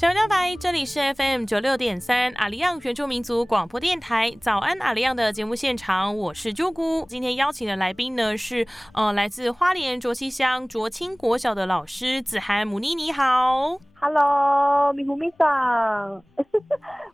小人台，这里是 FM 九六点三阿里样原住民族广播电台。早安，阿里样的节目现场，我是朱姑。今天邀请的来宾呢是呃来自花莲卓溪乡卓清国小的老师子涵母妮，你好。Hello，米糊米桑，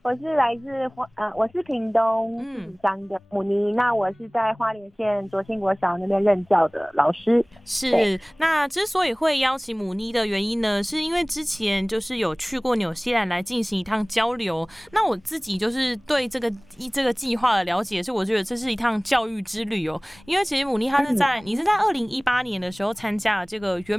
我是来自花呃，我是屏东嗯乡的母尼，那我是在花莲县卓兴国小那边任教的老师。是，那之所以会邀请母妮的原因呢，是因为之前就是有去过纽西兰来进行一趟交流。那我自己就是对这个一这个计划的了解，是我觉得这是一趟教育之旅哦。因为其实母妮她是在你是在二零一八年的时候参加了这个圆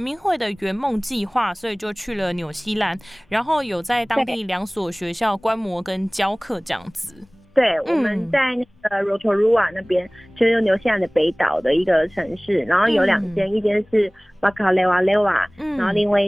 明会的圆梦计划，所以就去了纽西兰。然后有在当地两所学校观摩跟教课这样子。对，我们在那个 Rotorua 那边，就是纽西兰的北岛的一个城市，然后有两间，一间是 Wakalewa，然后另外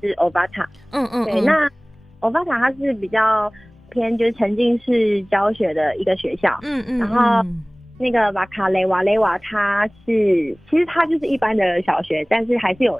是 Ovata。嗯嗯。对，那 Ovata 它是比较偏就是沉浸式教学的一个学校。嗯嗯。然后那个 Wakalewa 它是其实它就是一般的小学，但是还是有。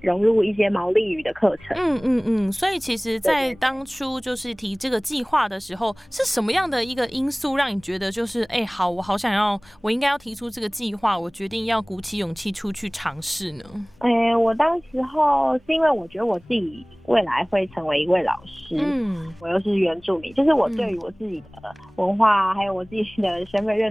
融入一些毛利语的课程。嗯嗯嗯，所以其实，在当初就是提这个计划的时候，是什么样的一个因素让你觉得就是，哎，好，我好想要，我应该要提出这个计划，我决定要鼓起勇气出去尝试呢？哎，我当时候是因为我觉得我自己未来会成为一位老师，嗯，我又是原住民，就是我对于我自己的文化还有我自己的身份认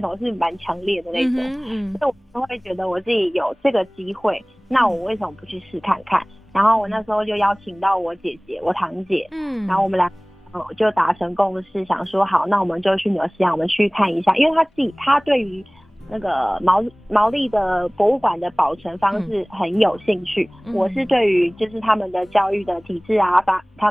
同是蛮强烈的那种，嗯，所以我会觉得我自己有这个机会。那我为什么不去试看看？然后我那时候就邀请到我姐姐、我堂姐，嗯，然后我们俩，嗯，就达成共识，想说好，那我们就去纽西兰，我们去看一下，因为他自己，他对于。那个毛毛利的博物馆的保存方式很有兴趣，我是对于就是他们的教育的体制啊，把他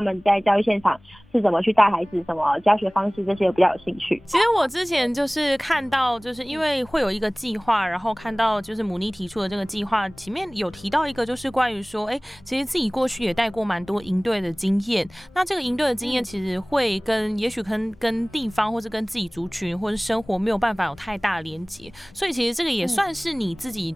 们在教育现场是怎么去带孩子，什么教学方式这些比较有兴趣。其实我之前就是看到，就是因为会有一个计划，然后看到就是母妮提出的这个计划，前面有提到一个就是关于说，哎，其实自己过去也带过蛮多营队的经验，那这个营队的经验其实会跟也许跟跟地方或者跟自己族群或者生活没有办法有太大连接。所以其实这个也算是你自己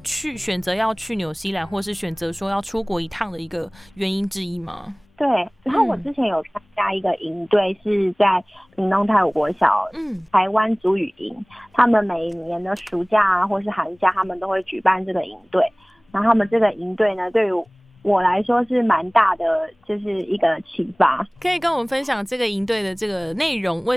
去选择要去纽西兰，或是选择说要出国一趟的一个原因之一吗？对。然后我之前有参加一个营队，是在屏东泰武国小，嗯，台湾族语营。他们每年的暑假啊，或是寒假，他们都会举办这个营队。然后他们这个营队呢，对于我来说是蛮大的，就是一个启发。可以跟我们分享这个营队的这个内容，为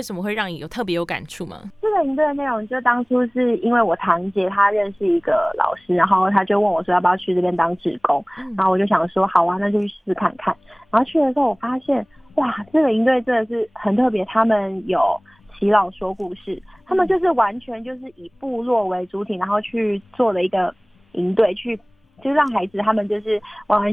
什么会让你有特别有感触吗？这个营队的内容，就当初是因为我堂姐她认识一个老师，然后她就问我说要不要去这边当志工，然后我就想说好啊，那就去试试看看。然后去的时候，我发现哇，这个营队真的是很特别，他们有祈老说故事，他们就是完全就是以部落为主体，然后去做了一个营队去。就让孩子他们就是完完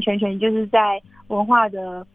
全全就是在文化的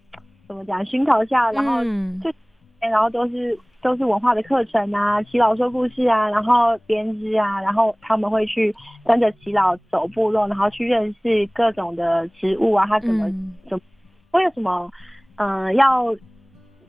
怎么讲熏陶下，然后就然后都是都是文化的课程啊，祈老说故事啊，然后编织啊，然后他们会去跟着祈老走部落，然后去认识各种的植物啊，它怎么怎么会有什么嗯要。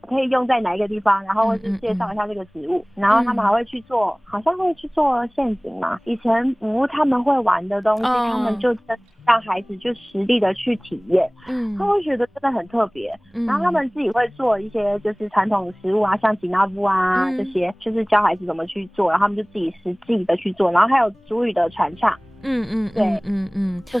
可以用在哪一个地方，然后或是介绍一下这个植物，然后他们还会去做，好像会去做陷阱嘛。以前无他们会玩的东西，他们就让孩子就实地的去体验，嗯，他会觉得真的很特别。然后他们自己会做一些就是传统食物啊，像吉纳布啊这些，就是教孩子怎么去做，然后他们就自己实际的去做。然后还有主语的传唱，嗯嗯，对，嗯嗯，这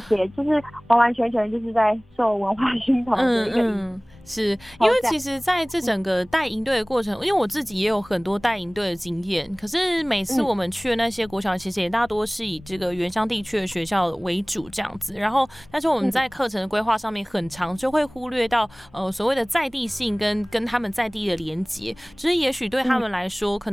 些就是完完全全就是在受文化熏陶的一个。是因为其实在这整个带营队的过程，因为我自己也有很多带营队的经验。可是每次我们去的那些国小，其实也大多是以这个原乡地区的学校为主这样子。然后，但是我们在课程的规划上面很长，就会忽略到呃所谓的在地性跟跟他们在地的连接。就是也许对他们来说，可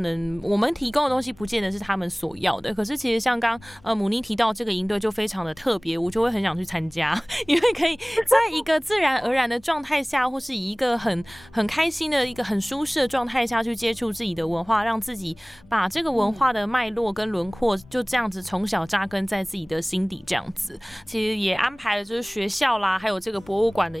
能我们提供的东西不见得是他们所要的。可是其实像刚呃母妮提到这个营队就非常的特别，我就会很想去参加，因为可以在一个自然而然的状态下或。是以一个很很开心的一个很舒适的状态下去接触自己的文化，让自己把这个文化的脉络跟轮廓就这样子从小扎根在自己的心底，这样子。其实也安排了就是学校啦，还有这个博物馆的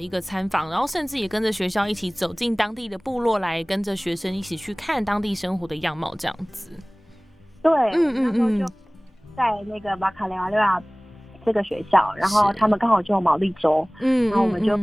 一个参访，然后甚至也跟着学校一起走进当地的部落，来跟着学生一起去看当地生活的样貌，这样子。对，嗯嗯嗯，就在那个马卡雷瓦利亚这个学校，然后他们刚好就有毛利州，嗯，然后我们就。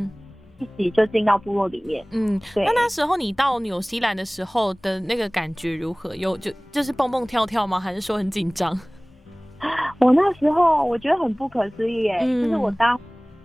一起就进到部落里面。嗯，对。那那时候你到纽西兰的时候的那个感觉如何？有就就是蹦蹦跳跳吗？还是说很紧张？我那时候我觉得很不可思议耶，就是我当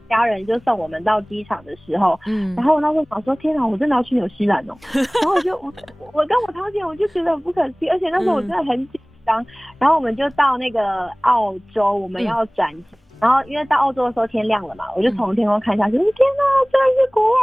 家人就送我们到机场的时候，嗯，然后我那时候想说，天哪，我真的要去纽西兰哦，然后我就我我跟我堂姐我就觉得很不可思议，而且那时候我真的很紧张，然后我们就到那个澳洲，我们要转机，然后因为到澳洲的时候天亮了嘛，我就从天空看下去，天哪，居然是国外。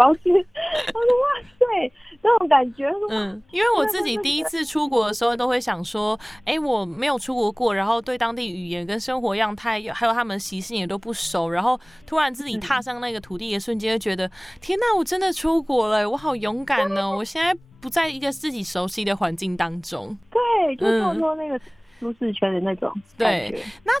我说哇塞，这种感觉。嗯，因为我自己 第一次出国的时候，都会想说，哎，我没有出国过，然后对当地语言跟生活样态，还有他们习性也都不熟，然后突然自己踏上那个土地的瞬间，就觉得天哪，我真的出国了，我好勇敢呢！我现在不在一个自己熟悉的环境当中。对，就说那个。舒适圈的那种对，那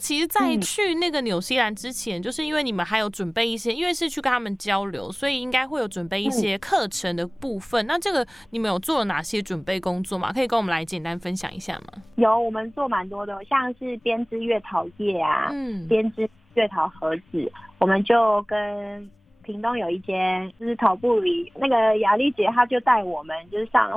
其实，在去那个纽西兰之前，就是因为你们还有准备一些，因为是去跟他们交流，所以应该会有准备一些课程的部分。那这个你们有做了哪些准备工作吗？可以跟我们来简单分享一下吗？有，我们做蛮多的，像是编织月桃叶啊，嗯，编织月桃盒子，我们就跟。屏东有一间就是头部里那个雅丽姐，她就带我们就是上了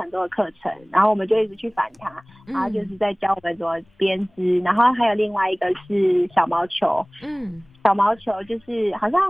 很多的课程，然后我们就一直去反她，然后就是在教我们怎么编织，然后还有另外一个是小毛球，嗯，小毛球就是好像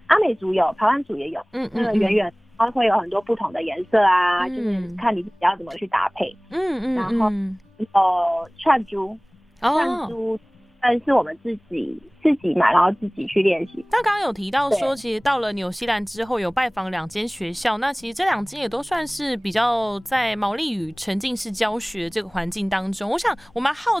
阿美族有，台湾族也有，嗯那个圆圆，它会有很多不同的颜色啊，就是看你自己要怎么去搭配，嗯嗯，然后有串珠，串珠。但是我们自己自己买，然后自己去练习。那刚刚有提到说，其实到了纽西兰之后，有拜访两间学校。那其实这两间也都算是比较在毛利语沉浸式教学这个环境当中。我想我蛮好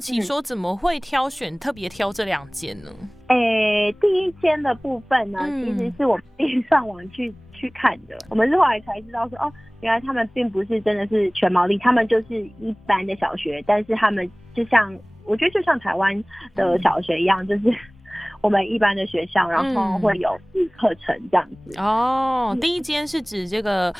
奇，说怎么会挑选特别挑这两间呢？诶，第一间的部分呢，其实是我们自己上网去 去看的。我们是后来才知道说，哦，原来他们并不是真的是全毛利，他们就是一般的小学，但是他们就像。我觉得就像台湾的小学一样，就是 我们一般的学校，然后会有课程这样子。哦，第一间是指这个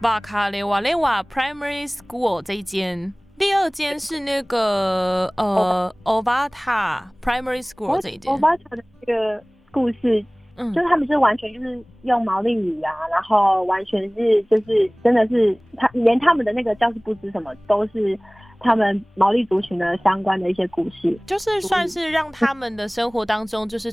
Vakalewa Primary School 这一间，第二间是那个呃 Ovata Primary School 这一间。Ovata 的这个故事，嗯，就是他们是完全就是用毛利语啊，然后完全是就是真的是他连他们的那个教室布置什么都是。他们毛利族群的相关的一些故事，就是算是让他们的生活当中，就是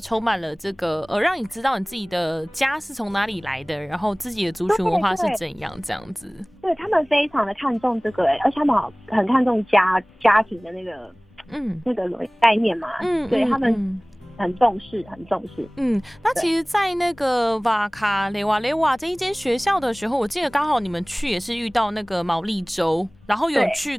充满了这个呃，让你知道你自己的家是从哪里来的，然后自己的族群文化是怎样这样子。对他们非常的看重这个，哎，而且他们很看重家家庭的那个嗯。那个概念嘛，嗯，对他们。很重视，很重视。嗯，那其实，在那个瓦卡雷瓦雷瓦这一间学校的时候，我记得刚好你们去也是遇到那个毛利州，然后有去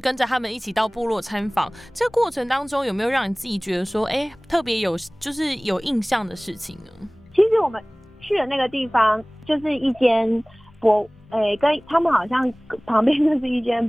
跟着他们一起到部落参访。这个过程当中，有没有让你自己觉得说，哎，特别有就是有印象的事情呢？其实我们去的那个地方就是一间博，哎，跟他们好像旁边就是一间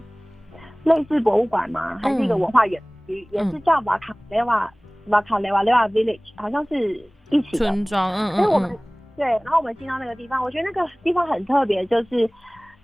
类似博物馆嘛？还是一个文化园区，也是叫瓦卡雷瓦。瓦卡雷瓦雷瓦 village 好像是一起村庄，嗯嗯，因为我们对，然后我们进到那个地方，我觉得那个地方很特别，就是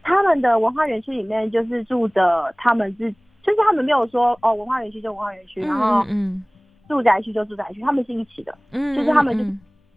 他们的文化园区里面就是住的他们是，就是他们没有说哦文化园区就文化园区，然后嗯住宅区就住宅区，他们是一起的，嗯，就是他们就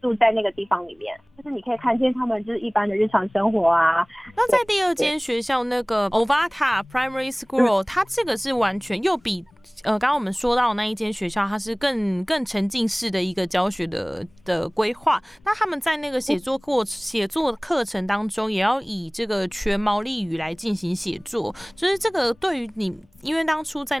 住在那个地方里面，就是你可以看见他们就是一般的日常生活啊。那在第二间学校那个 Ovata Primary School，它这个是完全又比。呃，刚刚我们说到那一间学校，它是更更沉浸式的一个教学的的规划。那他们在那个写作过写作课程当中，也要以这个全毛利语来进行写作。就是这个对于你，因为当初在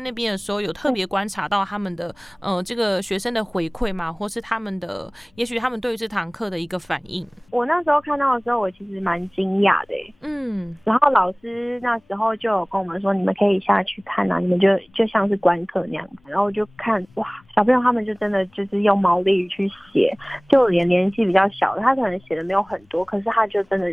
那边的时候，有特别观察到他们的呃这个学生的回馈嘛，或是他们的，也许他们对于这堂课的一个反应。我那时候看到的时候，我其实蛮惊讶的。嗯，然后老师那时候就有跟我们说，你们可以下去看啊，你们就就像是观。课那样子，然后我就看哇，小朋友他们就真的就是用毛利语去写，就连年纪比较小的，他可能写的没有很多，可是他就真的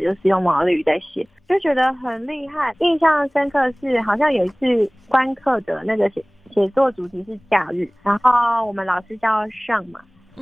就是用毛利语在写，就觉得很厉害。印象深刻是，好像有一次观课的那个写写作主题是假日，然后我们老师叫上嘛，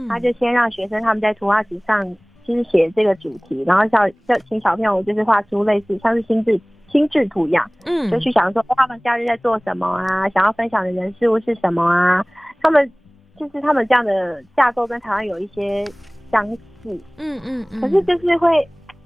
他就先让学生他们在图画纸上就是写这个主题，然后叫叫请小朋友就是画出类似像是心智。心智图一样，嗯，就去想说他们假日在做什么啊，想要分享的人事物是什么啊？他们就是他们这样的架构跟台湾有一些相似，嗯嗯，可是就是会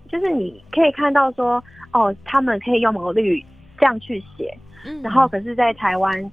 就是你可以看到说，哦，他们可以用毛利语这样去写，嗯。然后可是，在台湾，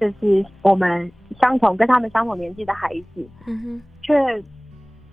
就是我们相同跟他们相同年纪的孩子，嗯哼，却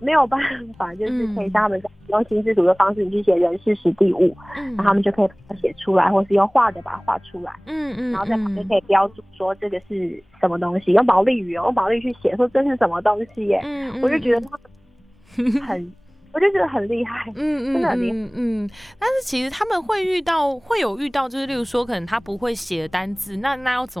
没有办法，就是可以像他们用心智图的方式你去写人事实地物，嗯，然后他们就可以把它写出来，或是用画的把它画出来，嗯嗯，然后在旁边可以标注说这个是什么东西，用毛利语哦，用毛利去写说这是什么东西耶，嗯，嗯，我就觉得他们很，我就觉得很厉害。嗯嗯真的很厉害。嗯嗯，但是其实他们会遇到，会有遇到，就是例如说，可能他不会写的单字，那那要怎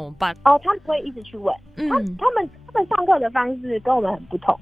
么办？哦，他们会一直去问，嗯。他，他们他们上课的方式跟我们很不同。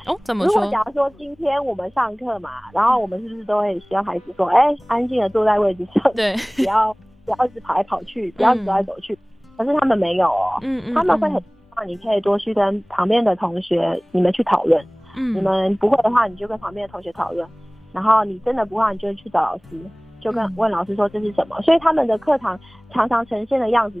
哦，怎么如果说？假如说今天我们上课嘛，然后我们是不是都会希望孩子说，哎、安静的坐在位置上，对，不要不要一直跑来跑去，不要走来走去。可是他们没有哦，嗯嗯，他们会很希望你可以多去跟旁边的同学你们去讨论，嗯，你们不会的话，你就跟旁边的同学讨论，然后你真的不会，你就去找老师，就跟嗯问老师说这是什么。所以他们的课堂常常呈现的样子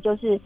就是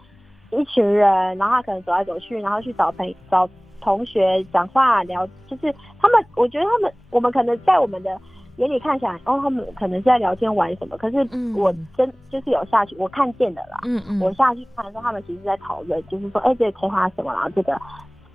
一群人，然后他可能走来走去，然后去找朋找同学讲话聊，就是他们，我觉得他们，我们可能在我们的眼里看起来，哦，他们可能是在聊天玩什么，可是嗯我真就是有下去，我看见的啦。嗯嗯，我下去看的时候，他们其实在讨论，就是说，哎、这个可以画什么，然后这个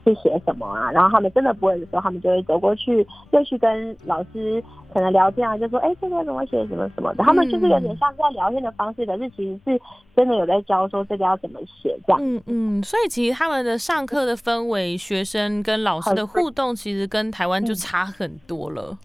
是写什么啊？然后他们真的不会的时候，他们就会走过去，又去跟老师可能聊天啊，就说，哎、这个怎么写，什么什么的。他们就是有点像是在聊天的方式，可是其实是真的有在教说这个要怎么写这样。嗯嗯，所以其实他们的上课的氛围、学生跟老师的互动，其实跟台湾就嗯差很多了。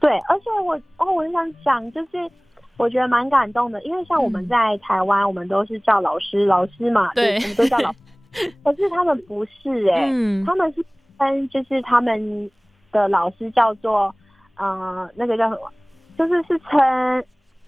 对，而且我哦，我很想讲，就是我觉得蛮感动的，因为像我们嗯在台湾，我们都是叫老师，老师嘛，对我们都叫老师，可是他们不是哎、嗯。他们是称就是他们的老师叫做呃那个叫什么，就是是称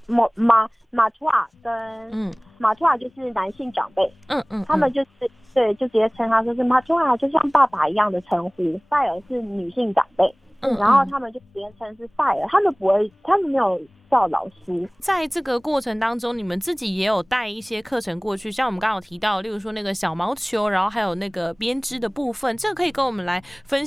马马马图瓦跟嗯。马图瓦就是男性长辈，嗯嗯，他们就是对就直接称他说是马图瓦，就像爸爸一样的称呼，拜尔是女性长辈。嗯，然后嗯他们就直接称是 fire，他们不会，他们没有叫老师。在这个过程当中，你们自己也有带一些课程过去，像我们刚刚有提到，例如说那个小毛球，然后还有那个编织的部分，这个可以跟我们来分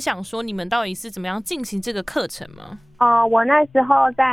享说你们到底是怎么样进行这个课程吗？呃，我那时候在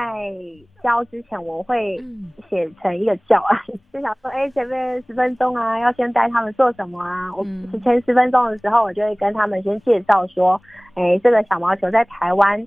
教之前，我会嗯。写成一个教案，就想说，哎，前面十分钟啊，要先带他们做什么啊？我嗯。前十分钟的时候，我就会跟他们先介绍说，哎，这个小毛球在台湾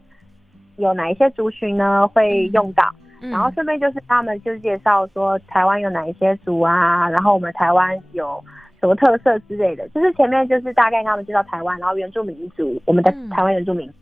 有哪一些族群呢会用到，嗯。然后顺便就是他们就介绍说台湾有哪一些族啊，然后我们台湾有什么特色之类的。就是前面就是大概跟他们介绍台湾，然后原住民族，我们的嗯。台湾原住民，嗯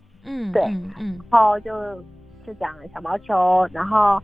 对嗯嗯然后就就讲小毛球，然后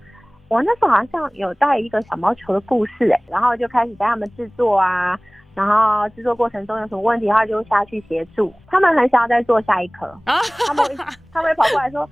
我那时候好像有带一个小毛球的故事哎，然后就开始带他们制作啊。然后制作过程中有什么问题，他就下去协助。他们很想要再做下一颗，啊，他们会他们会跑过来说，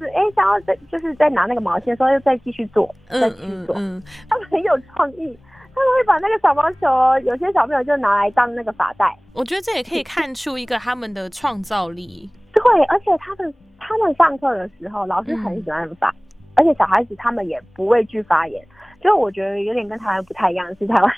是哎想要再就是再拿那个毛线，说又再继续做，再嗯继续做。嗯嗯他们很有创意，他们会把那个小毛球哦，有些小朋友就拿来当那个发带。我觉得这也可以看出一个他们的创造力。对，而且他们他们上课的时候，老师很喜欢发，而且小孩子他们也不畏惧发言。就我觉得有点跟台湾不太一样，是台湾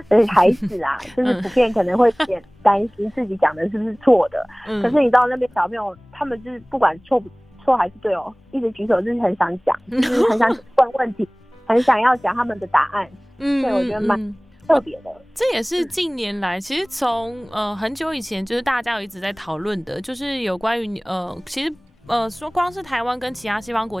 的孩子啊，就是普遍可能会有点担心自己讲的是不是错的。嗯，可是你知道那边小朋友，他们就是不管错不错还是对哦，一直举手就是很想讲，就是很想 问问题，很想要讲他们的答案，嗯对我觉得蛮嗯特别的。这也是近年来，其实从呃很久以前，就是大家有一直在讨论的，就是有关于呃，其实。呃，说光是台湾跟其他西方国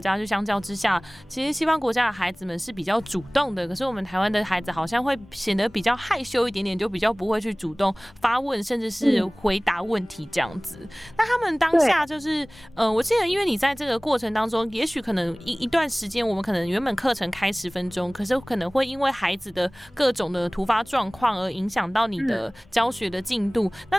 家就相较之下，其实西方国家的孩子们是比较主动的，可是我们台湾的孩子好像会显得比较害羞一点点，就比较不会去主动发问，甚至是嗯回答问题这样子。那他们当下就是，呃，我记得因为你在这个过程当中，也许可能一一段时间，我们可能原本课程开十分钟，可是可能会因为孩子的各种的突发状况而影响到你的教学的进度。那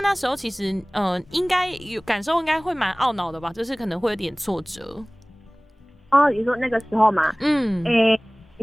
那时候其实，呃，应该有感受，应该会蛮懊恼的吧？就是可能会有点挫折。哦，你说那个时候嘛，嗯诶、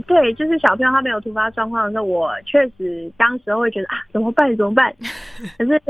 对，就是小朋友他没有突发状况的时候，我确实当时会觉得啊，怎么办？怎么办？可是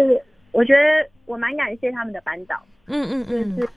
我觉得我蛮感谢他们的班导，嗯嗯就嗯是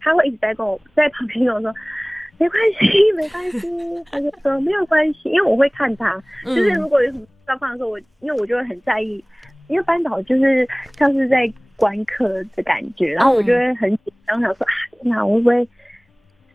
他会一直在跟我在旁边跟我说。没关系，没关系。他就说没有关系，因为我会看他，嗯，就是如果有什么状况的时候，我因为我就会很在意，因为班导就是像是在观课的感觉，然后我就会很紧张，想说啊，天哪，我会不会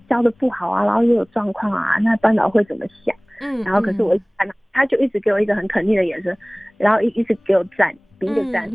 教的不好啊，然后又有状况啊，那班导会怎么想？嗯，然后可是我一看他，他就一直给我一个很肯定的眼神，然后一一直给我赞，比一个赞。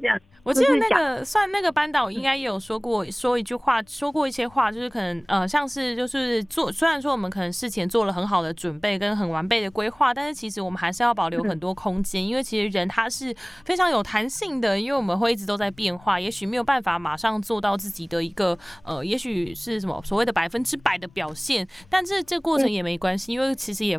这样。我记得那个算那个班导应该也有说过说一句话，说过一些话，就是可能呃像是就是做，虽然说我们可能事前做了很好的准备跟很完备的规划，但是其实我们还是要保留很多空间，因为其实人他是非常有弹性的，因为我们会一直都在变化，也许没有办法马上做到自己的一个呃，也许是什么所谓的百分之百的表现，但是这过程也没关系，因为其实也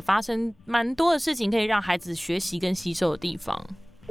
发生蛮多的事情可以让孩子学习跟吸收的地方。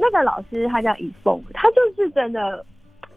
那个老师他叫以凤，他就是真的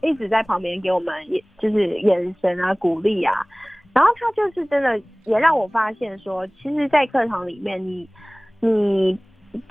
一直在旁边给我们，就是眼神啊、鼓励啊。然后他就是真的也让我发现说，其实，在课堂里面，你你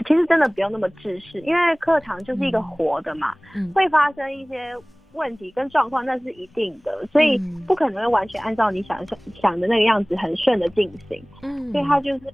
其实真的不用那么自视，因为课堂就是一个活的嘛，会发生一些问题跟状况，那是一定的，所以不可能完全按照你想想想的那个样子很顺的进行。嗯，所以他就是，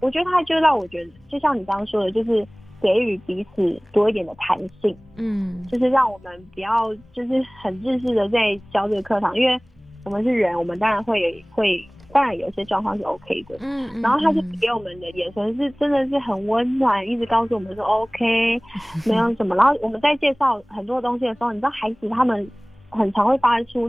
我觉得他就让我觉得，就像你刚刚说的，就是。给予彼此多一点的弹性，嗯，就是让我们不要就是很自私的在教这个课堂，因为我们是人，我们当然会会，当然有些状况是 OK 的，嗯，然后他就给我们的眼神是真的是很温暖，一直告诉我们说 OK，没有什么。然后我们在介绍很多东西的时候，你知道孩子他们很常会发出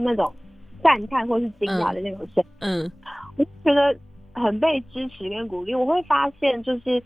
那种赞叹或是惊讶的那种声，嗯，我觉得很被支持跟鼓励。我会发现就是。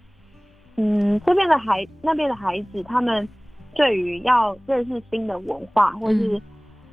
嗯，这边的孩那边的孩子，他们对于要认识新的文化，或是。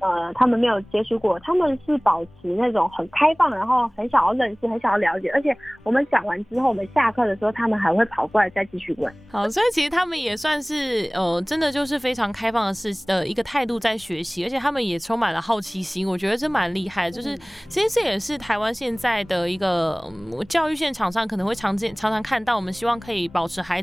呃，他们没有接触过，他们是保持那种很开放，然后很想要认识，很想要了解，而且我们讲完之后，我们下课的时候，他们还会跑过来再继续问。好，所以其实他们也算是呃，真的就是非常开放的事的一个态度在学习，而且他们也充满了好奇心，我觉得这蛮厉害。就是其实这也是台湾现在的一个教育现场上可能会常见常常看到，我们希望可以保持孩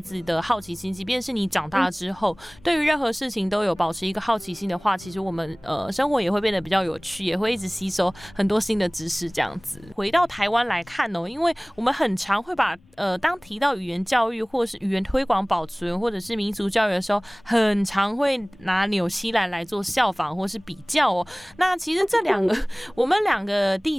子的好奇心，即便是你长大之后，对于任何事情都有保持一个好奇心的话，其实我们呃生。生活也会变得比较有趣，也会一直吸收很多新的知识。这样子回到台湾来看哦，因为我们很常会把呃，当提到语言教育或是语言推广保存，或者是民族教育的时候，很常会拿纽西兰来做效仿或是比较哦。那其实这两个 我们两个地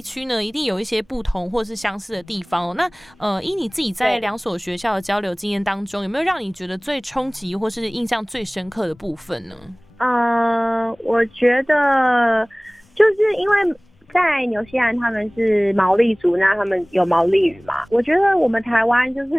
区呢，一定有一些不同或是相似的地方哦。那呃，依你自己在两所学校的交流经验当中，有没有让你觉得最冲击或是印象最深刻的部分呢？嗯，我觉得就是因为在纽西兰他们是毛利族，那他们有毛利语嘛。我觉得我们台湾就是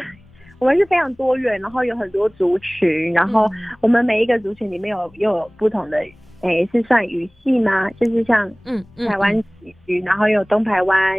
我们是非常多元，然后有很多族群，然后我们每一个族群里面有又有不同的，诶，是算语系吗？就是像嗯台湾语，然后又有东台湾，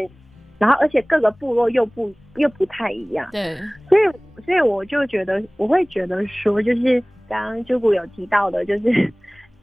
然后而且各个部落又不又不太一样。对，所以所以我就觉得我会觉得说，就是刚刚朱古有提到的，就是。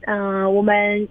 嗯，我们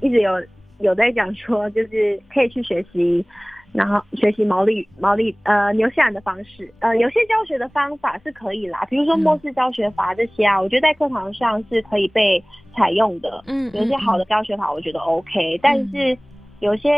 一直有有在讲说，就是可以去学习，然后学习毛利毛利呃牛西兰的方式，呃有些教学的方法是可以啦，比如说末世教学法这些啊，我觉得在课堂上是可以被采用的。嗯，有些好的教学法我觉得 OK，但是有些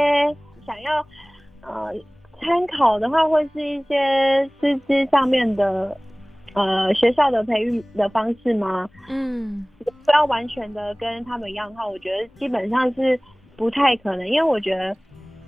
想要呃参考的话，会是一些师资上面的。呃，学校的培育的方式吗？嗯，不要完全的跟他们一样的话，我觉得基本上是不太可能，因为我觉得，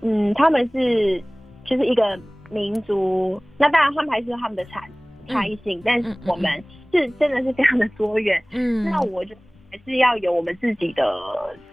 嗯，他们是就是一个民族，那当然他们还是有他们的差差异性，但是我们是真的是非常的多元。嗯，那我就还是要有我们自己的，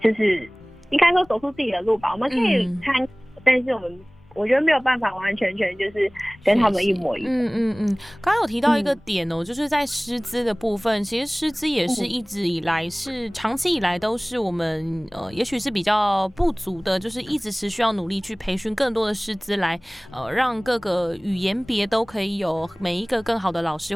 就是应该说走出自己的路吧。我们可以参，但是我们。我觉得没有办法完完全全就是跟他们一模一样。嗯嗯嗯，刚刚有提到一个点哦，就是在师资的部分，其实师资也是一直以来是长期以来都是我们呃，也许是比较不足的，就是一直持续要努力去培训更多的师资来呃，让各个语言别都可以有每一个更好的老师，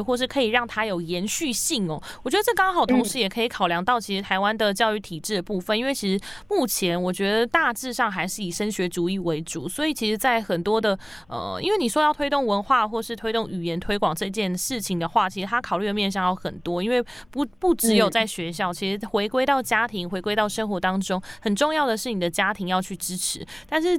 或是可以让他有延续性哦。我觉得这刚好同时也可以考量到其实台湾的教育体制的部分，因为其实目前我觉得大致上还是以升学主义为主，所以其实在在很多的呃，因为你说要推动文化或是推动语言推广这件事情的话，其实他考虑的面向要很多，因为不不只有在学校，其实回归到家庭，回归到生活当中，很重要的是你的家庭要去支持。但是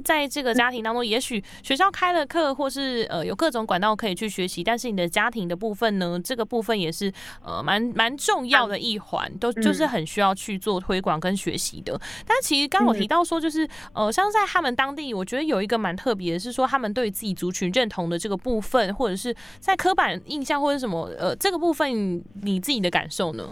在这个家庭当中，也许学校开了课，或是呃有各种管道可以去学习，但是你的家庭的部分呢，这个部分也是呃蛮蛮重要的一环，都就是很需要去做推广跟学习的。但其实刚我提到说，就是呃像在他们当地，我觉得有一个蛮特别的是说，他们对自己族群认同的这个部分，或者是在刻板印象或者什么呃这个部分，你自己的感受呢？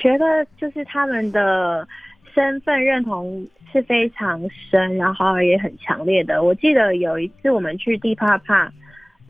觉得就是他们的身份认同是非常深，然后也很强烈的。我记得有一次我们去地帕帕，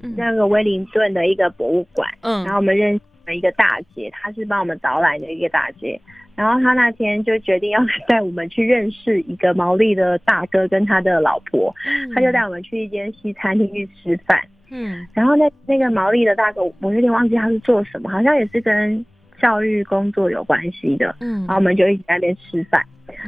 那个威灵顿的一个博物馆，嗯，然后我们认识了一个大姐，她是帮我们导览的一个大姐，然后他那天就决定要带我们去认识一个毛利的大哥跟他的老婆，他就带我们去一间西餐厅去吃饭，嗯，然后那那个毛利的大哥，我有点忘记他是做什么，好像也是跟。教育工作有关系的，嗯，然后我们就一起在那边吃饭，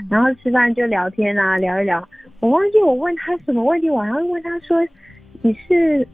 然后吃饭就聊天啊，聊一聊。我忘记我问他什么问题，我好像问他说：“你是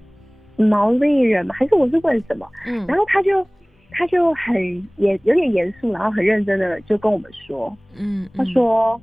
毛利人吗？”还是我是问什么？嗯，然后他就他就很严有点严肃，然后很认真的就跟我们说，嗯，他说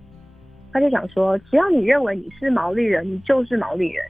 他就讲说，只要你认为你是毛利人，你就是毛利人。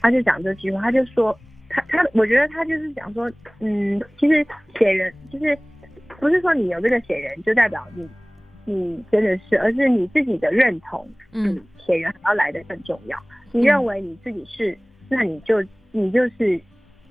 他就讲这句话，他就说他他，我觉得他就是讲说，嗯，其实写人就是。不是说你有这个写人就代表你，你真的是，而是你自己的认同，嗯，血缘还要来的更重要。你认为你自己是，那你就你就是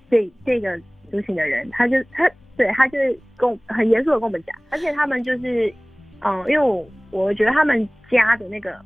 这这个族群的人。他就他对他就是跟很严肃的跟我们讲，而且他们就是，嗯，因为我我觉得他们家的那个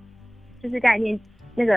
就是概念，那个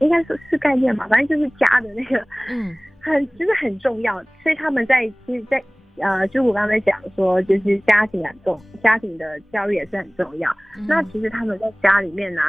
应该说是概念嘛，反正就是家的那个，嗯，很就是很重要，所以他们在其实，在。呃，就我刚才讲说，就是家庭很重，家庭的教育也是很重要。那其实他们在家里面呢，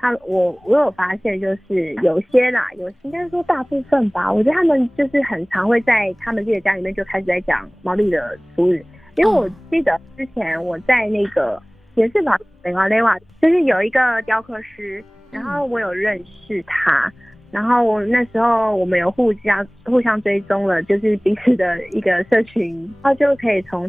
他我我有发现，就是有些啦，有应该说大部分吧，我觉得他们就是很常会在他们自己的家里面就开始在讲毛利的俗语。因为我记得之前我在那个也是把北瓦雷瓦，就是有一个雕刻师，然后我有认识他。然后我那时候我们有互相互相追踪了，就是彼此的一个社群，然后就可以从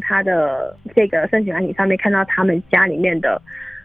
他的这个社群媒体上面看到他们家里面的，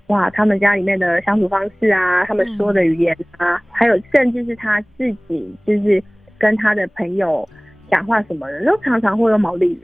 哇，他们家里面的相处方式啊，他们说的语言啊，还有甚至是他自己就是跟他的朋友讲话什么的，都常常会用毛利语，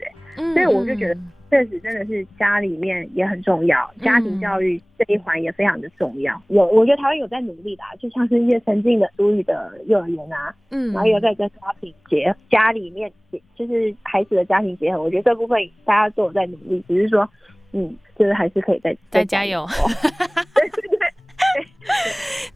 所以我就觉得。确实，真的是家里面也很重要，家庭教育这一环也非常的重要。有，我觉得台湾有在努力的，就像是一些曾经的独语的幼儿园啊，嗯，然后有在跟家庭结家里面就是孩子的家庭结合。我觉得这部分大家都有在努力，只是说，嗯，就是还是可以再再加油。对对对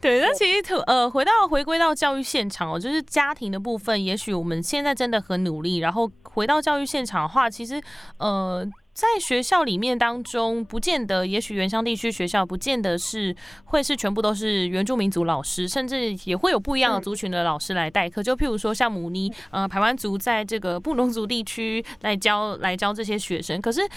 对，那其实呃，回到回归到教育现场哦，就是家庭的部分，也许我们现在真的很努力，然后回到教育现场的话，其实呃。在学校里面当中，不见得，也许原乡地区学校不见得是会是全部都是原住民族老师，甚至也会有不一样的族群的老师来代课。就譬如说像母尼，呃，台湾族在这个布农族地区来教来教这些学生。可是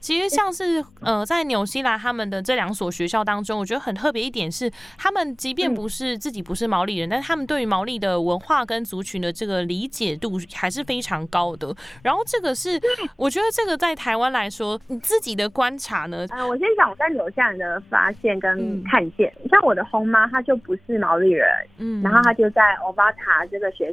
其实像是呃，在纽西兰他们的这两所学校当中，我觉得很特别一点是，他们即便不是自己不是毛利人，但是他们对于毛利的文化跟族群的这个理解度还是非常高的。然后这个是我觉得这个在台湾来说。你自己的观察呢？呃，我先讲我在纽西兰的发现跟看见。像我的红妈，她就不是毛利人，嗯，然后她就在欧巴塔这个学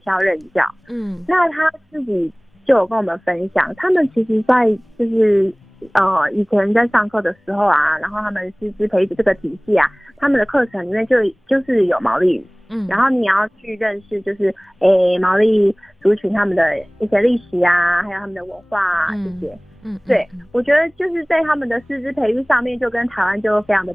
校任教，嗯，那她自己就有跟我们分享，他们其实，在就是呃以前在上课的时候啊，然后他们师资培育这个体系啊，他们的课程里面就就是有毛利语，嗯，然后你要去认识就是诶毛利族群他们的一些历史啊，还有他们的文化啊这些。嗯，对，我觉得就是在他们的师资培育上面，就跟台湾就非常的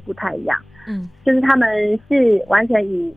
不太一样。嗯，就是他们是完全以，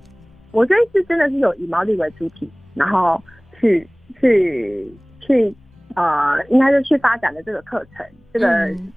我觉得是真的是有以毛利为主体，然后去去去。呃，应该是去发展的这个课程，这个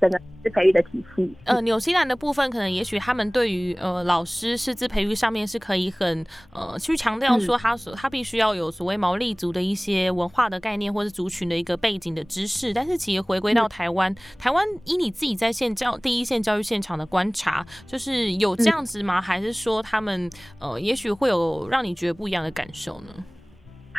整个师资培育的体系。呃，纽西兰的部分，可能也许他们对于呃老师师资培育上面是可以很呃去强调说，他所他必须要有所谓毛利族的一些文化的概念，或者族群的一个背景的知识。但是其实回归到台湾，台湾以你自己在线教第一线教育现场的观察，就是有这样子吗？还是说他们呃，也许会有让你觉得不一样的感受呢？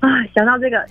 啊，想到这个，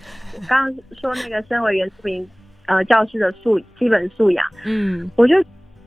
刚刚说那个身为原住民呃教师的素基本素养，嗯，我就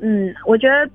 嗯，我觉得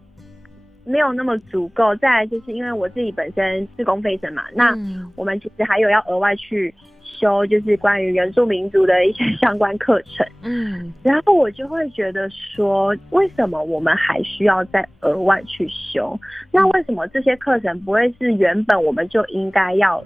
没有那么足够。再来就是因为我自己本身是公费生嘛，那我们其实还有要额外去修，就是关于原住民族的一些 相关课程，嗯，然后我就会觉得说，为什么我们还需要再额外去修？那为什么这些课程不会是原本我们就应该要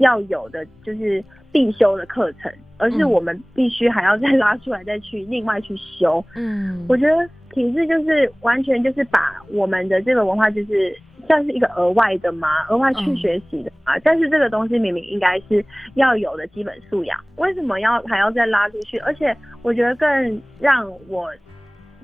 要有的，就是？必修的课程，而是我们必须还要再拉出来，再去另外去修。嗯，我觉得体制就是完全就是把我们的这个文化，就是算是一个额外的嘛，额外去学习的嘛。但是这个东西明明应该是要有的基本素养，为什么要还要再拉出去？而且我觉得更让我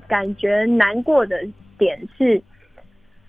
感觉难过的点是，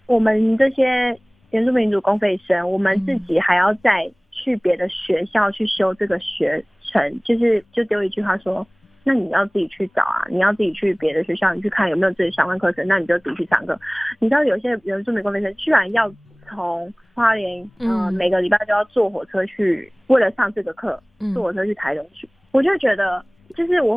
我们这些原住民族公费生，我们自己还要在。去别的学校去修这个学程，就是就丢一句话说，那你要自己去找啊，你要自己去别的学校，你去看有没有自己相关课程，那你就自己去上课。你知道有些人住美国学生居然要从花莲，嗯，每个礼拜都要坐火车去，为了上这个课，坐火车去台东去，我就觉得。就是我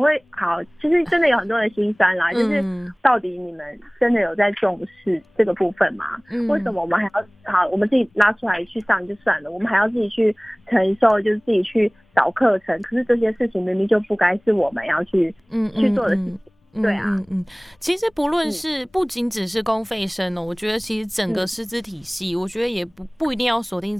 会好，其实真的有很多人心酸啦。就是到底你们真的有在重视这个部分吗？为什么我们还要好？我们自己拉出来去上就算了，我们还要自己去承受，就是自己去找课程。可是这些事情明明就不该是我们要去去做的事情。对啊，嗯嗯，其实不论是不仅只是公费生哦，我觉得其实整个师资体系，我觉得也不不一定要锁定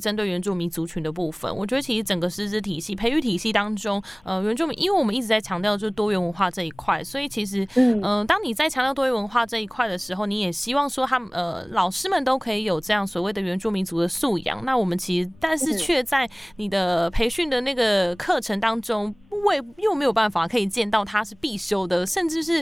针对原住民族群的部分。我觉得其实整个师资体系、培育体系当中，呃，原住民，因为我们一直在强调就是多元文化这一块，所以其实，嗯，当你在强调多元文化这一块的时候，你也希望说他们呃老师们都可以有这样所谓的原住民族的素养。那我们其实，但是却在你的培训的那个课程当中，为又没有办法可以见到它是必修的，甚至是。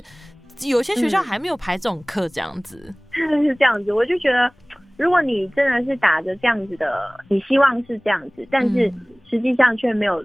有些学校还没有排这种课，这样子是这样子。我就觉得，如果你真的是打着这样子的，你希望是这样子，但是实际上却没有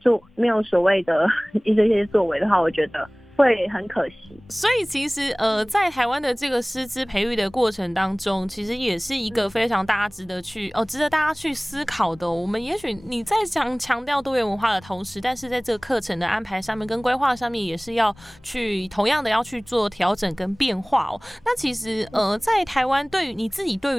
做，没有所谓的 一些些作为的话，我觉得。会很可惜，所以其实呃，在台湾的这个师资培育的过程当中，其实也是一个非常大家值得去哦，值得大家去思考的。我们也许你在强强调多元文化的同时，但是在这个课程的安排上面跟规划上面，也是要去同样的要去做调整跟变化哦。那其实呃，在台湾对于你自己对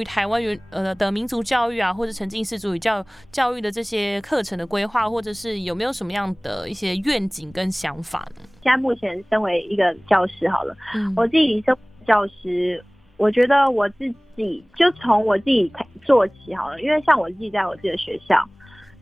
于台湾原呃的民族教育啊，或者沉浸式主语教教育的这些课程的规划，或者是有没有什么样的一些愿景跟想法呢？现在目前。身为一个教师好了，我自己身为教师，我觉得我自己就从我自己做起好了，因为像我自己在我自己的学校，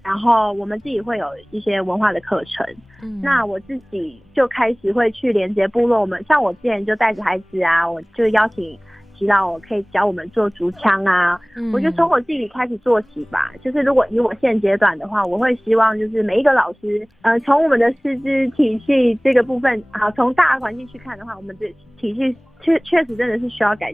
然后我们自己会有一些文化的课程，嗯那我自己就开始会去连接部落我们，像我之前就带着孩子啊，我就邀请。知道我可以教我们做竹枪啊，我觉得从我自己开始做起吧。就是如果以我现阶段的话，我会希望就是每一个老师，呃，从我们的师资体系这个部分，好，从大环境去看的话，我们的体系确确实真的是需要改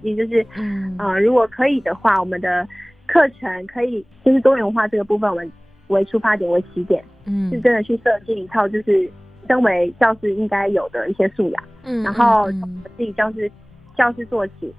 进。就是，嗯，呃，如果可以的话，我们的课程可以就是多元化这个部分，我们为出发点为起点，嗯，是真的去设计一套就是身为教师应该有的一些素养，嗯，然后从我自己教师教师做起。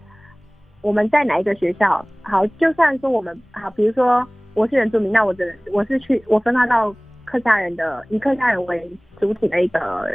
我们在哪一个学校？好，就算说我们好，比如说我是原住民，那我只能我是去我分发到客家人的以客家人为主体的一个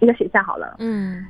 一个学校好了。嗯，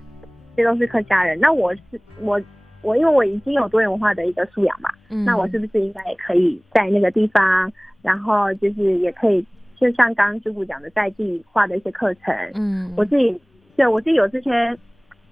这都是客家人。那我是我我因为我已经有多元文化的一个素养嘛，那我是不是应该也可以在那个地方，然后就是也可以就像刚刚师傅讲的在地化的一些课程。嗯，我自己对我自己有这些，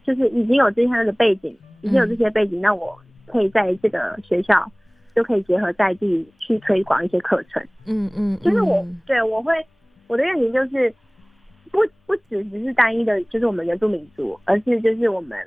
就是已经有这些那个背景，已经有这些背景，那我。可以在这个学校就可以结合在地去推广一些课程。嗯嗯，就是我对我会我的愿景就是不不只只是单一的，就是我们原住民族，而是就是我们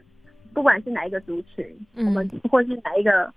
不管是哪一个族群，我们或是哪一个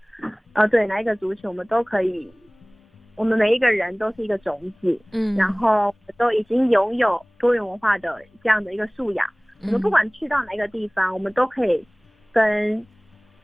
呃对哪一个族群，我们都可以，我们每一个人都是一个种子，嗯，然后都已经拥有多元文化的这样的一个素养。我们不管去到哪一个地方，我们都可以跟。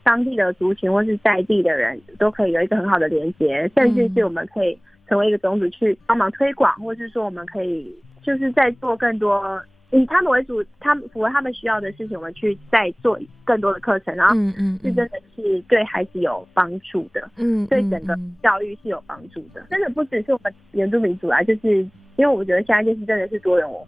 当地的族群或是在地的人都可以有一个很好的连接，甚至是我们可以成为一个种子去帮忙推广，或是说我们可以就是在做更多以他们为主，他们符合他们需要的事情，我们去再做更多的课程，然后嗯嗯是真的是对孩子有帮助的，嗯，对整个教育是有帮助的。真的不只是我们原住民族啊，就是因为我觉得现在就是真的是多元文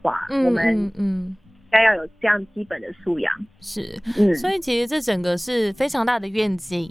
化，我们嗯。该要有这样基本的素养，是，嗯，所以其实这整个是非常大的愿景，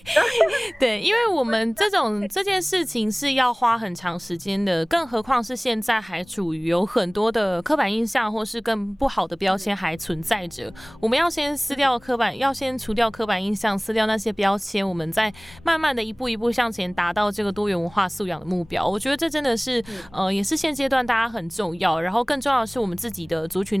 对，因为我们这种这件事情是要花很长时间的，更何况是现在还处于有很多的刻板印象或是更不好的标签还存在着，我们要先撕掉刻板，要先除掉刻板印象，撕掉那些标签，我们再慢慢的一步一步向前达到这个多元文化素养的目标。我觉得这真的是，呃，也是现阶段大家很重要，然后更重要的是我们自己的族群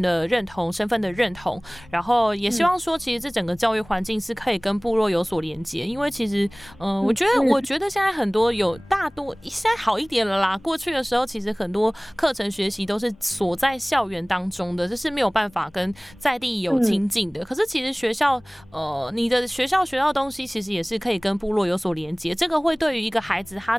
的。的认同身份的认同，然后也希望说，其实这整个教育环境是可以跟部落有所连接，因为其实，嗯，我觉得，我觉得现在很多有大多现在好一点了啦。过去的时候，其实很多课程学习都是锁在校园当中的，这是没有办法跟在地有亲近的。可是其实学校，呃，你的学校学到东西，其实也是可以跟部落有所连接。这个会对于一个孩子他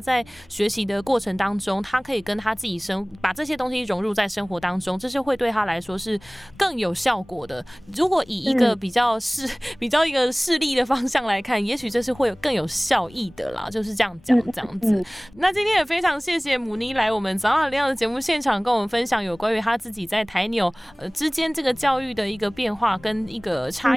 在学习的过程当中，他可以跟他自己生把这些东西融入在生活当中，这是会对他来说是。更有效果的。如果以一个比较势、比较一个势力的方向来看，也许这是会有更有效益的啦。就是这样讲，这样子。那今天也非常谢谢母妮来我们早上亮的节目现场，跟我们分享有关于他自己在台纽呃之间这个教育的一个变化跟一个差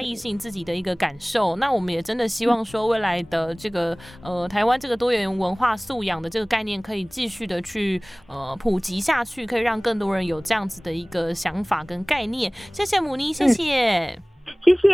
异性自己的一个感受。那我们也真的希望说，未来的这个呃台湾这个多元文化素养的这个概念，可以继续的去呃普及下去，可以让更多人有这样子的一个想法跟概念。谢谢母妮，谢谢，谢谢。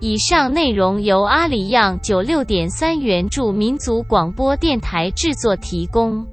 以上内容由阿里样九六点三元助民族广播电台制作提供。